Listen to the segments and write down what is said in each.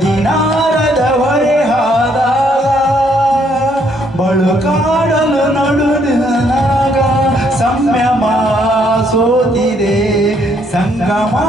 ದಿನಾರದ ಹೊರೆ ಹಾದಾಗ ಬಳು ಕಾಡಲು ನಾಗ ಸಂಯಮ ಸೋತಿದೆ ಸಂಗಮ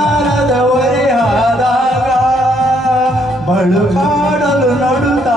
பழு காடல் நடுதானாக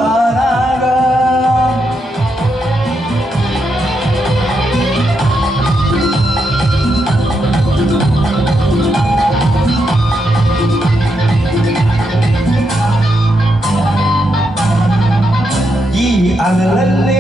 அகலல்லே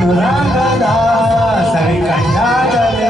ಅನುರಾಗದ ಸರಿ ಕಂಡಾಗಲೇ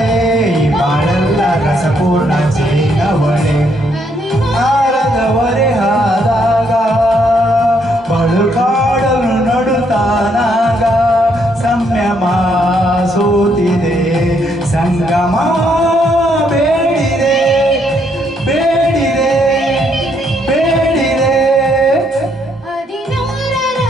ಬಾಳೆಲ್ಲ ರಸಪೂರ್ಣ ಜೀನವಳೆ ಹಾರದವರೆ ಹಾದಾಗ ಬಳು ಕಾಡಲು ನಡುತ್ತಾನಾಗ ಸಂಯಮ ಸೋತಿದೆ ಸಂಗಮ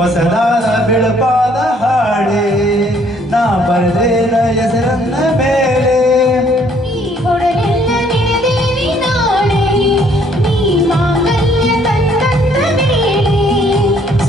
ಹೊಸದಾದ ಬಿಳುಪಾದ ಹಾಡೆ ನಾ ಬರೆದೇನ ಹೆಸರನ್ನ ಮೇಲೆ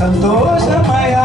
ಸಂತೋಷಮಯ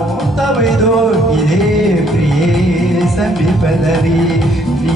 ಮೂರ್ತವೈದು ಇದೇ ಪ್ರಿಯೇ ಸಮೀಪದಲ್ಲಿ ನೀ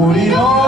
Unidos.